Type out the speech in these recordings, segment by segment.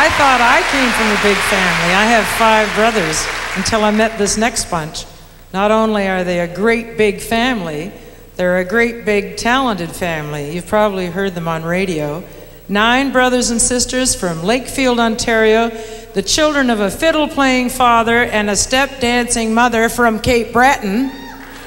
I thought I came from a big family. I have five brothers until I met this next bunch. Not only are they a great big family, they're a great big talented family. You've probably heard them on radio. Nine brothers and sisters from Lakefield, Ontario, the children of a fiddle playing father and a step dancing mother from Cape Breton.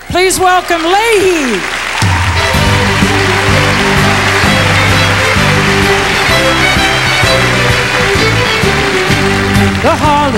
Please welcome Leahy.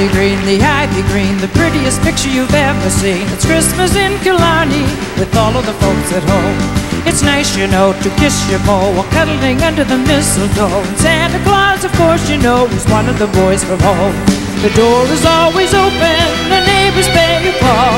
The green, the ivy green, the prettiest picture you've ever seen. It's Christmas in Killarney with all of the folks at home. It's nice, you know, to kiss your beau while cuddling under the mistletoe. And Santa Claus, of course, you know, is one of the boys from home. The door is always open, the neighbors pay a call.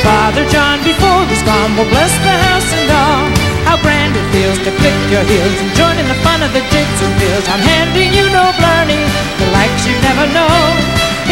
Father John, before he's gone, will bless the house and all. How grand it feels to click your heels and join in the fun of the jigs and reels. I'm handing you no blarney, the likes you never know.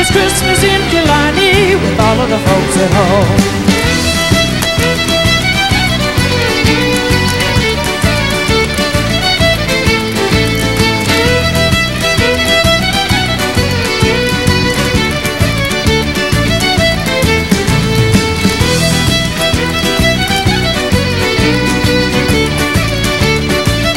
It's Christmas in Killarney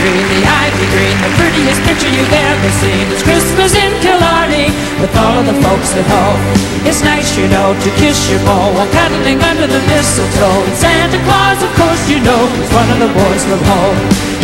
green, the ivy green, the prettiest picture you've ever seen. It's Christmas in Killarney with all of the folks at home. It's nice, you know, to kiss your beau while cuddling under the mistletoe. And Santa Claus, of course, you know, is one of the boys from home.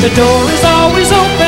The door is always open,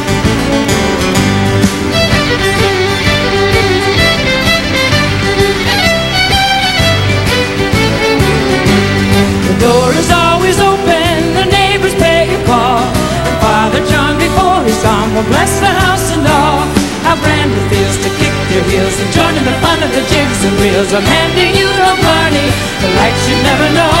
will bless the house and all. How grand it feels to kick your heels and join in the fun of the jigs and reels. I'm handing you no money, the lights you never know.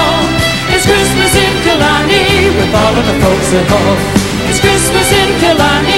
It's Christmas in Killarney with all of the folks at home. It's Christmas in Killarney